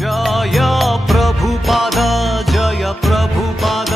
ജയ പ്രഭുപാദ ജയ പ്രഭുപാദ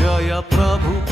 ജയ ജയ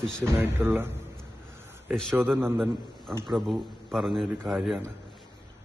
ശിഷ്യനായിട്ടുള്ള യശോദനന്ദൻ പ്രഭു പറഞ്ഞൊരു കാര്യമാണ്.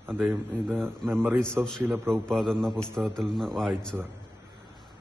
അദ്ദേഹം ഇത് മെമ്മറീസ് ഓഫ് ശ്രീല പ്രഭുപാദ എന്ന പുസ്തകത്തിൽ നിന്ന് വായിച്ചതാണ്.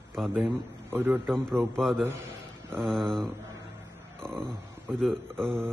അപ്പൊ അദ്ദേഹം ഒരു വട്ടം പ്രഭുപാദ ഒരു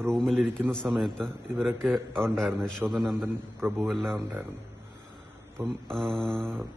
റൂമിലിരിക്കുന്ന സമയത്ത് ഇവരൊക്കെ ഉണ്ടായിരുന്നു. യശോദനന്ദൻ പ്രഭു എല്ലാം ഉണ്ടായിരുന്നു. അപ്പം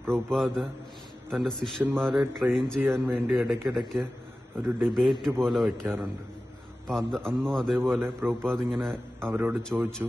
പ്രഭുപാദ് തന്റെ ശിഷ്യന്മാരെ ട്രെയിൻ ചെയ്യാൻ വേണ്ടി ഇടയ്ക്കിടയ്ക്ക് ഒരു ഡിബേറ്റ് പോലെ വെക്കാറുണ്ട് അപ്പൊ അത് അന്നും അതേപോലെ പ്രഭുപാദ് ഇങ്ങനെ അവരോട് ചോദിച്ചു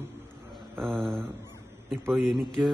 ഇപ്പോൾ ഇപ്പൊ എനിക്ക്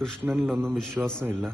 കൃഷ്ണനിലൊന്നും വിശ്വാസമില്ല.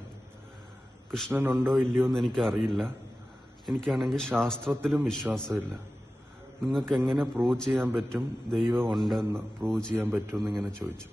കൃഷ്ണനുണ്ടോ ഇല്ലയോ എന്ന് എനിക്കറിയില്ല. എനിക്കാണെങ്കിൽ ശാസ്ത്രത്തിലും വിശ്വാസമില്ല. നിങ്ങൾക്ക് എങ്ങനെ പ്രൂവ് ചെയ്യാൻ പറ്റും? ദൈവം ഉണ്ടെന്ന് പ്രൂവ് ചെയ്യാൻ പറ്റുമെന്ന് ഇങ്ങനെ ചോദിച്ചു.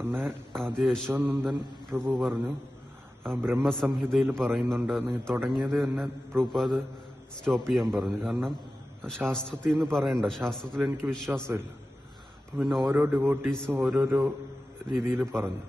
അന്ന് ആദ്യ യശോനന്ദൻ പ്രഭു പറഞ്ഞു ബ്രഹ്മസംഹിതയിൽ പറയുന്നുണ്ട്. നിങ്ങൾ തുടങ്ങിയത് തന്നെ പ്രൂപ്പാത് സ്റ്റോപ്പ് ചെയ്യാൻ പറഞ്ഞു. കാരണം ശാസ്ത്രത്തിൽ നിന്ന് പറയണ്ട. ശാസ്ത്രത്തിൽ എനിക്ക് വിശ്വാസമില്ല. പിന്നെ ഓരോ ഡിവോട്ടീസും ഓരോരോ രീതിയിൽ പറഞ്ഞു.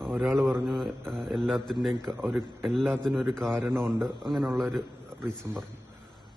ഒരാൾ പറഞ്ഞു എല്ലാത്തിന്റെയും ഒരു എല്ലാത്തിനും ഒരു കാരണമുണ്ട്. അങ്ങനെയുള്ള ഒരു റീസൺ പറഞ്ഞു.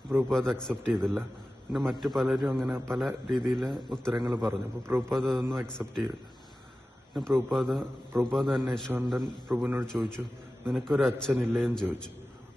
പ്രഭുപാദ് അക്സെപ്റ്റ് ചെയ്തില്ല. പിന്നെ മറ്റു പലരും അങ്ങനെ പല രീതിയിൽ ഉത്തരങ്ങൾ പറഞ്ഞു. അപ്പോൾ പ്രഭുപാദ് അതൊന്നും അക്സെപ്റ്റ് ചെയ്തില്ല. പിന്നെ പ്രഭുപാദ പ്രഭുപാദ തന്നെ യശോണ്ടൻ പ്രഭുവിനോട് ചോദിച്ചു നിനക്കൊരു അച്ഛനില്ലേ എന്ന് ചോദിച്ചു.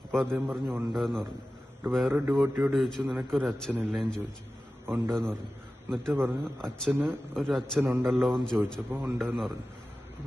അപ്പോൾ അദ്ദേഹം പറഞ്ഞു ഉണ്ടെന്ന് പറഞ്ഞു. വേറെ ഡിവോട്ടിയോട് ചോദിച്ചു നിനക്കൊരു അച്ഛനില്ലേ എന്ന് ചോദിച്ചു. ഉണ്ടെന്ന് പറഞ്ഞു. എന്നിട്ട് പറഞ്ഞു അച്ഛന് ഒരു അച്ഛനുണ്ടല്ലോ എന്ന് ചോദിച്ചപ്പോൾ ഉണ്ടെന്ന് പറഞ്ഞു.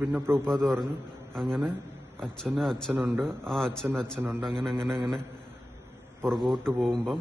പിന്നെ പ്രഭുപാദ പറഞ്ഞു അങ്ങനെ അച്ഛന് അച്ഛനുണ്ട് ആ അച്ഛൻ അച്ഛനുണ്ട് അങ്ങനെ അങ്ങനെ അങ്ങനെ പുറകോട്ട് പോകുമ്പം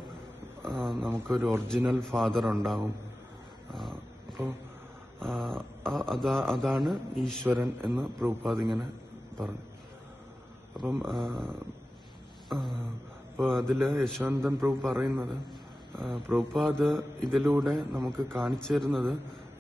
നമുക്കൊരു ഒറിജിനൽ ഫാദർ ഉണ്ടാകും അപ്പോൾ അതാ അതാണ് ഈശ്വരൻ എന്ന് പ്രഭുപാദ് ഇങ്ങനെ പറഞ്ഞു. അപ്പം അപ്പോൾ അതിൽ യശവന്തൻ പ്രഭു പറയുന്നത് പ്രഭുപാദ് ഇതിലൂടെ നമുക്ക് കാണിച്ചു തരുന്നത്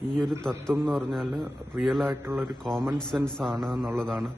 ഈ ഒരു തത്വം എന്ന് പറഞ്ഞാൽ റിയൽ ആയിട്ടുള്ള ഒരു കോമൺ സെൻസ് ആണ് എന്നുള്ളതാണ്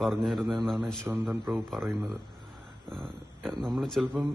പറഞ്ഞു തരുന്നതെന്നാണ് യശവന്തൻ പ്രഭു പറയുന്നത്. നമ്മൾ ചിലപ്പം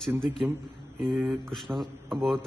ചിന്തിക്കും ഈ കൃഷ്ണ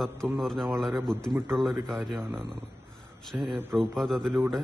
തത്വം എന്ന് പറഞ്ഞാൽ വളരെ ബുദ്ധിമുട്ടുള്ള ഒരു കാര്യമാണ് എന്നുള്ളത് പക്ഷേ പ്രഭുപാദ് അതിലൂടെ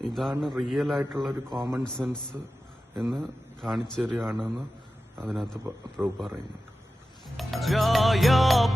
ഇതാണ് റിയൽ ആയിട്ടുള്ള ഒരു കോമൺ സെൻസ് എന്ന് കാണിച്ചു തരികയാണെന്ന് അതിനകത്ത് പ്രഭു പറയുന്നുണ്ട്. ജയ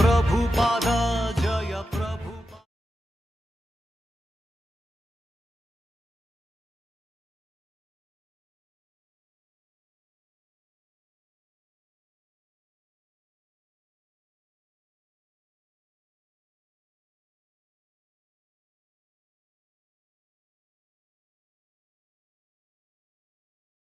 പ്രഭുപാദ ജയ